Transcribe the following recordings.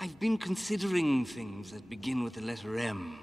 I've been considering things that begin with the letter M.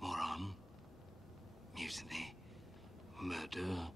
Moron. Mutiny. Murder.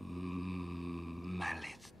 Mallet.